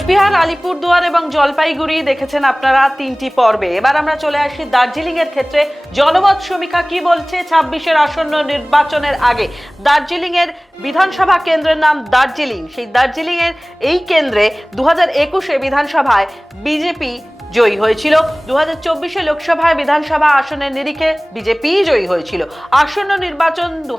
কোচবিহার, আলিপুরদুয়ার এবং জলপাইগুড়ি দেখেছেন আপনারা তিনটি পর্বে। এবার আমরা চলে আসি দার্জিলিং এর ক্ষেত্রে। জনমত সমীক্ষা কি বলছে ছাব্বিশের আসন্ন নির্বাচনের আগে? দার্জিলিং এর বিধানসভা কেন্দ্রের নাম দার্জিলিং। সেই দার্জিলিং এর এই কেন্দ্রে দু হাজার একুশে বিধানসভায় বিজেপি জয়ী হয়েছিল। দু হাজার চব্বিশে লোকসভায় বিধানসভা আসনের নিরিখে বিজেপি জয়ী হয়েছিল। আসন্ন নির্বাচন দু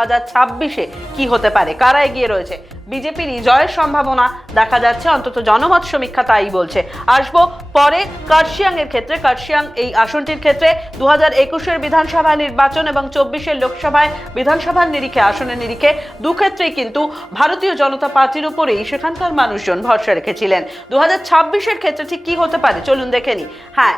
হাজার ছাব্বিশে কি হতে পারে? কারা এগিয়ে রয়েছে? বিজেপির জয়ের সম্ভাবনা দেখা যাচ্ছে, অন্তত জনমত সমীক্ষা তাই বলছে। আসব পরে কার্শিয়াং এর ক্ষেত্রে। কার্শিয়াং এই আসনটির ক্ষেত্রে দু হাজার একুশের বিধানসভা নির্বাচন এবং চব্বিশের লোকসভায় বিধানসভার নিরিখে, আসনের নিরিখে দু ক্ষেত্রেই কিন্তু ভারতীয় জনতা পার্টির উপরেই সেখানকার মানুষজন ভরসা রেখেছিলেন। দু হাজার ছাব্বিশের ক্ষেত্রে ঠিক কি হতে পারে চলুন দেখে নি। হ্যাঁ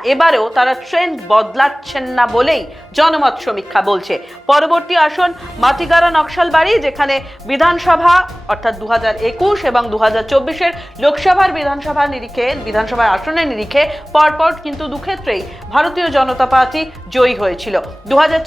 এবারেও তারা ট্রেন্ড বদলাচ্ছেন না বলেই জনমত সমীক্ষা বলছে। পরবর্তী আসন মাটিগাড়া নকশালবাড়ি, যেখানে বিধানসভা, অর্থাৎ দু এবং দু হাজার লোকসভার বিধানসভা নিরিখে, বিধানসভার আসনের নিরিখে পরপর কিন্তু দুক্ষেত্রেই ভারতীয় জনতা পার্টি জয়ী হয়েছিল। দু হাজার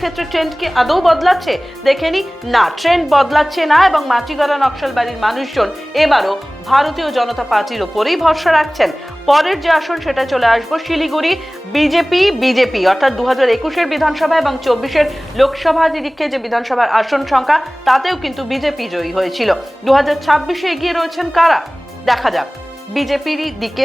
ক্ষেত্রে ট্রেন্ড কি আদৌ বদলাচ্ছে? দেখেনি না? ট্রেন্ড বদলাচ্ছে না এবং মাটিগড়া নকশালবাড়ির মানুষজন এবারও ভারতীয় জনতা পার্টির ওপরেই ভরসা রাখছেন। পরের যে আসন সেটা চলে আসব শিলিগুড়ি। বিজেপি বিজেপি, অর্থাৎ দু হাজার একুশের বিধানসভা এবং চব্বিশের লোকসভা নিরীক্ষে যে বিধানসভার আসন সংখ্যা, তাতেও কিন্তু বিজেপি জয়ী হয়েছিল। দু হাজার ছাব্বিশে এগিয়ে রয়েছেন কারা? দেখা যাক। বিজেপির দিকে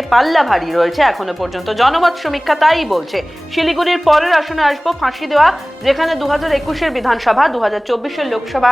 পাল্লা ভারী রয়েছে এখনও পর্যন্ত। জনমত সমীক্ষা তাই বলছে। শিলিগুড়ির পরের আসনে আসব, ফাঁসি দেওয়া, যেখানে দু হাজার একুশের বিধানসভা দু হাজার চব্বিশের লোকসভা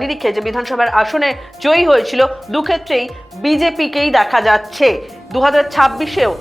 নিরীক্ষে যে বিধানসভার আসনে জয়ী হয়েছিল, দুক্ষেত্রেই বিজেপিকেই দেখা যাচ্ছে। দু হাজার ছাব্বিশেও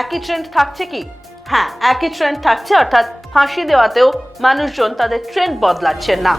একই ট্রেন্ড থাকছে কি? হ্যাঁ একই ট্রেন্ড থাকছে, অর্থাৎ ফাঁসি দেওয়াতেও মানুষজন তাদের ট্রেন্ড বদলাচ্ছেন না।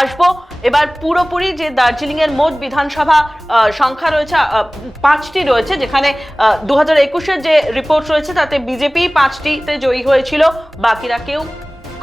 আসব এবার পুরোপুরি যে দার্জিলিং এর মোট বিধানসভা সংখ্যা রয়েছে পাঁচটি রয়েছে, যেখানে দু হাজার একুশের যে রিপোর্ট রয়েছে, তাতে বিজেপি পাঁচটিতে জয়ী হয়েছিল, বাকিরা কেউ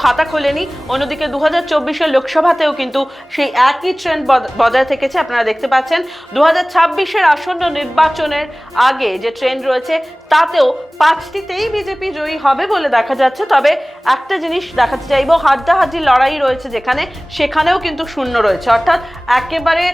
খাতা খোলেনি। অন্যদিকে দু হাজার চব্বিশের লোকসভাতেও কিন্তু সেই একই ট্রেন্ড বজায় থেকেছে, আপনারা দেখতে পাচ্ছেন। দু হাজার ছাব্বিশের আসন্ন নির্বাচনের আগে যে ট্রেন্ড রয়েছে, তাতেও পাঁচটিতেই বিজেপি জয়ী হবে বলে দেখা যাচ্ছে। তবে একটা জিনিস দেখাতে চাইব, হাড্ডাহাড্ডি লড়াই রয়েছে যেখানে, সেখানেও কিন্তু শূন্য রয়েছে। অর্থাৎ একেবারে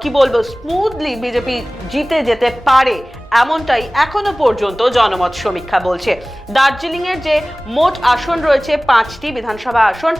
কি বলব স্মুথলি বিজেপি জিতে যেতে পারে এমনটাই এখনও পর্যন্ত জনমত সমীক্ষা বলছে। দার্জিলিং এর যে মোট আসন রয়েছে পাঁচটি বিধানসভা আসন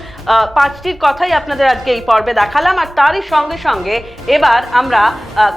পাঁচটির কথাই আপনাদের আজকে এই পর্বে দেখালাম। আর তারই সঙ্গে সঙ্গে এবার আমরা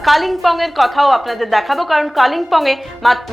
কালিম্পং এর কথাও আপনাদের দেখাবো। কারণ কালিম্পং এ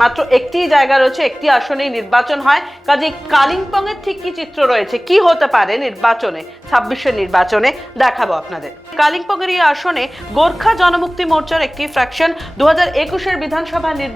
মাত্র একটি জায়গা রয়েছে, একটি আসনেই নির্বাচন হয়। কাজে কালিম্পং এর ঠিক কি চিত্র রয়েছে, কি হতে পারে নির্বাচনে ছাব্বিশের নির্বাচনে দেখাবো আপনাদের। কালিম্পং এর এই আসনে গোর্খা জনমুক্তি মোর্চার একটি ফ্র্যাকশন দু হাজার একুশের বিধানসভা নির্বাচনে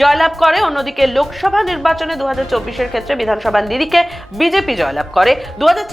জয়লাভ করে, অন্যদিকে লোকসভা নির্বাচনে দু হাজার ক্ষেত্রে বিধানসভা নিরিখে বিজেপি জয়লাভ করে। দু হাজার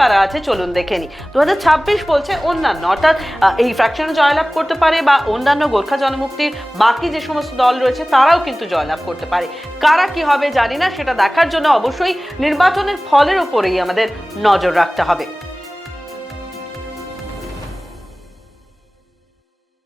কারা আছে চলুন দেখে নি দু হাজার ছাব্বিশ বলছে অন্যান্য, অর্থাৎ এই ফ্র্যাকশনে জয়লাভ করতে পারে বা অন্যান্য গোর্খা জনমুক্তির বাকি যে সমস্ত দল রয়েছে তারাও কিন্তু জয়লাভ করতে পারে। কারা কি হবে জানি না, সেটা দেখার জন্য অবশ্যই নির্বাচনের ফলের উপরেই আমাদের নজর রাখতে হবে।